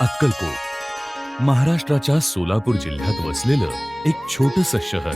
अक्कलकोट. महाराष्ट्राच्या सोलापूर जिल्ह्यात वसलेलं एक छोटस शहर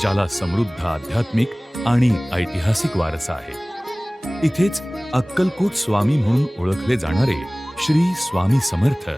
ज्याला समृद्ध आध्यात्मिक आणि ऐतिहासिक वारसा आहे. इथेच अक्कलकोट स्वामी म्हणून ओळखले जाणारे श्री स्वामी समर्थ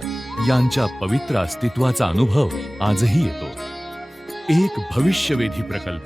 यांच्या पवित्र अस्तित्वाचा अनुभव आजही येतो. एक भविष्यवेधी प्रकल्प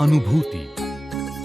अनुभूती.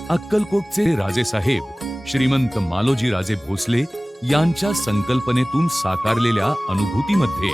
अक्कलकोटचे राजेसाहेब श्रीमंत मालोजी राजे भोसले यांच्या संकल्पनेतून साकारलेल्या अनुभूतीमध्ये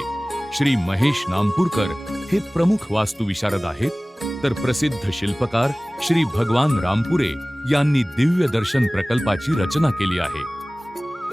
श्री महेश नामपूरकर हे प्रमुख वास्तुविशारद आहेत तर प्रसिद्ध शिल्पकार श्री भगवान रामपुरे यांनी दिव्य दर्शन प्रकल्पाची रचना केली आहे.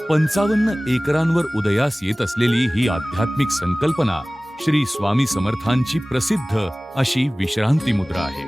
पंचावन्न एकरांवर उदयास येत असलेली ही आध्यात्मिक संकल्पना श्री स्वामी समर्थांची प्रसिद्ध अशी विश्रांती मुद्रा आहे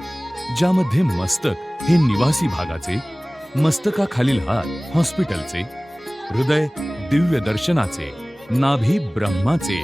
ज्यामध्ये मस्तक हे निवासी भागाचे मस्तकाखालील हात हॉस्पिटलचे हृदय दिव्य दर्शनाचे नाभी ब्रह्माचे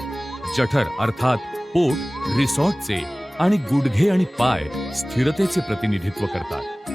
जठर अर्थात पोट रिसॉर्टचे आणि गुडघे आणि पाय स्थिरतेचे प्रतिनिधित्व करतात.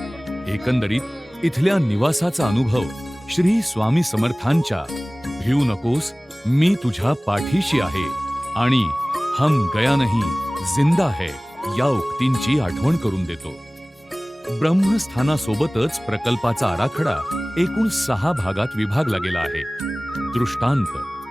एकंदरीत इथल्या निवासाचा अनुभव श्री स्वामी समर्थांच्या भिऊ नकोस मी तुझ्या पाठीशी आहे आणि हम गया नहीं जिंदा है या उक्तींची आठवण करून देतो. ब्रह्मस्थानासोबतच प्रकल्पाचा आराखडा एकूण सहा भागात विभागला गेला आहे. दृष्टांत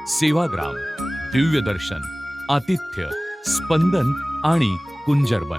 सेवाग्राम दिव्य दर्शन आतिथ्य स्पंदन आणि कुंजरबन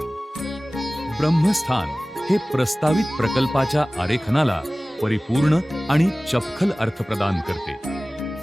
ब्रह्मस्थान हे प्रस्तावित प्रकल्पाच्या आरेखनाला परिपूर्ण आणि चपखल अर्थ प्रदान करते.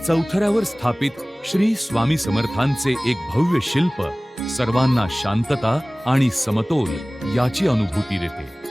चौथऱ्यावर स्थापित श्री स्वामी समर्थांचे एक भव्य शिल्प सर्वांना शांतता आणि समतोल याची अनुभूती देते.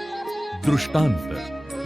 दृष्टांत.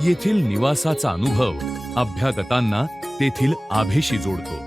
येथील निवासाचा अनुभव अभ्यागतांना तेथील आभेशी जोडतो.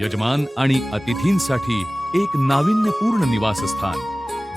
यजमान आणि अतिथींसाठी एक नाविन्यपूर्ण निवासस्थान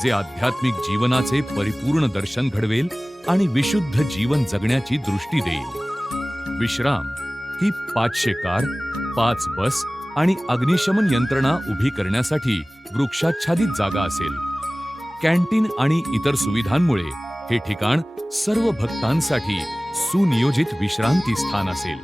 जे आध्यात्मिक जीवनाचे परिपूर्ण दर्शन घडवेल आणि विशुद्ध जीवन जगण्याची दृष्टी देईल. विश्राम ही पाचशे कार पाच बस आणि अग्निशमन यंत्रणा उभी करण्यासाठी वृक्षाच्छादित जागा असेल. कॅन्टीन आणि इतर सुविधांमुळे हे ठिकाण सर्व भक्तांसाठी सुनियोजित विश्रांती स्थान असेल.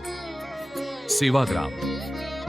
सेवाग्राम.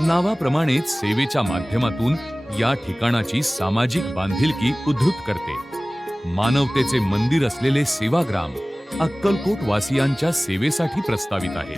नावाप्रमाणेच सेवेच्या माध्यमातून या ठिकाणाची सामाजिक बांधिलकी उद्धृत करते. मानवतेचे मंदिर असलेले सेवाग्राम अक्कलकोट वासियांच्या सेवेसाठी प्रस्तावित आहे.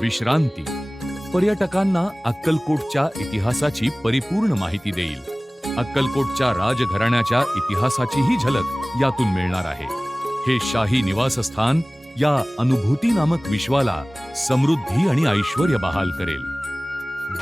विश्रांती. पर्यटकांना अक्कलकोटच्या इतिहासाची परिपूर्ण माहिती देईल. अक्कलकोटच्या राजघराण्याच्या इतिहासाचीही झलक यातून मिळणार आहे. हे शाही निवासस्थान या अनुभूती नामक विश्वाला समृद्धी आणि ऐश्वर बहाल करेल.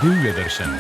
दिव्य दर्शन.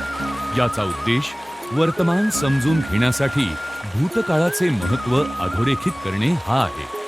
याचा उद्देश वर्तमान समजून घेण्यासाठी भूतकाळाचे महत्त्व अधोरेखित करणे हा आहे.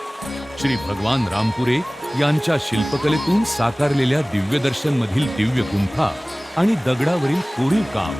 श्री भगवान रामपुरे यांच्या शिल्पकलेतून साकारलेल्या दिव्यदर्शन मधील दिव्य गुंफा आणि दगडावरील कोरीव काम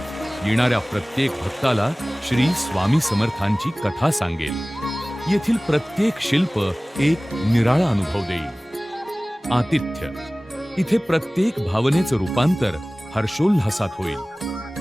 येणाऱ्या प्रत्येक भक्ताला श्री स्वामी समर्थांची कथा सांगेल. येथील प्रत्येक शिल्प एक निराळा अनुभव देईल. आतिथ्य. इथे प्रत्येक भावनेचं रूपांतर हर्षोल्हासात होईल.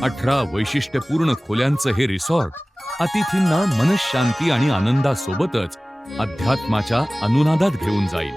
अठरा वैशिष्ट्यपूर्ण खोल्यांचं हे रिसॉर्ट अतिथींना मनशांती आणि आनंदासोबतच अध्यात्माच्या अनुनादात घेऊन जाईल.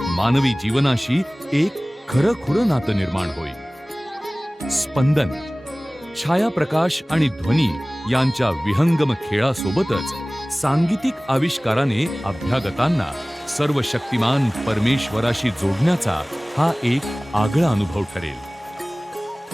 मानवी जीवनाशी एक खरं खुरं नातं निर्माण होईल. स्पंदन. छायाप्रकाश आणि ध्वनी यांच्या विहंगम खेळासोबतच सांगीतिक आविष्काराने अभ्यागतांना सर्व शक्तिमान परमेश्वराशी जोडण्याचा हा एक आगळा अनुभव ठरेल.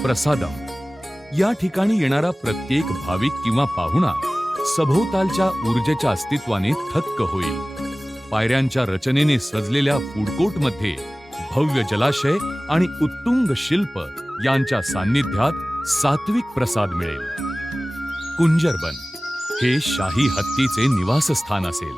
प्रसादम या ठिकाणी येणारा प्रत्येक भाविक किंवा पाहुणा सभोवतालच्या ऊर्जेच्या अस्तित्वाने थक्क होईल. पायऱ्यांच्या रचनेने सजलेल्या फूडकोर्टमध्ये भव्य जलाशय आणि उत्तुंग शिल्प यांच्या सान्निध्यात सात्विक प्रसाद मिळेल. कुंजरबन हे शाही हत्तीचे निवासस्थान असेल.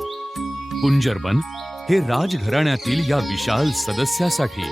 कुंजरबन हे राजघराण्यातील या विशाल सदस्यासाठी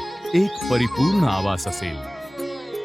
एक परिपूर्ण आवास असेल.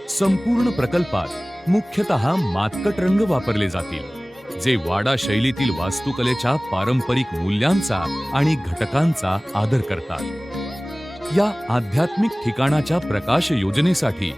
संपूर्ण प्रकल्पात मुख्यतः मातकट रंग वापरले जातील जे वाडा शैलीतील वास्तुकलेच्या पारंपरिक मूल्यांचा आणि घटकांचा आदर करतात. या आध्यात्मिक ठिकाणाच्या प्रकाश योजनेसाठी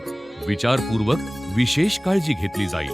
विचारपूर्वक विशेष काळजी घेतली जाईल.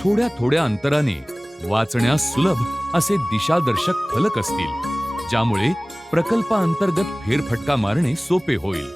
थोड्या थोड्या अंतराने वाचण्यास सुलभ असे दिशादर्शक फलक असतील ज्यामुळे प्रकल्पाअंतर्गत फेरफटका मारणे सोपे होईल.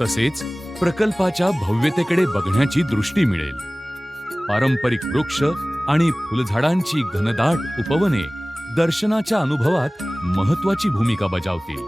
तसेच प्रकल्पाच्या भव्यतेकडे बघण्याची दृष्टी मिळेल. पारंपरिक वृक्ष आणि फुलझाडांची घनदाट उपवने दर्शनाच्या अनुभवात महत्वाची भूमिका बजावतील.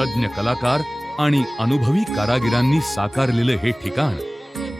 तज्ज्ञ कलाकार आणि अनुभवी कारागिरांनी साकारलेलं हे ठिकाण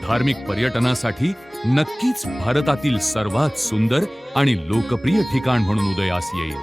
धार्मिक पर्यटनासाठी नक्कीच भारतातील सर्वात सुंदर आणि लोकप्रिय ठिकाण म्हणून उदयास येईल.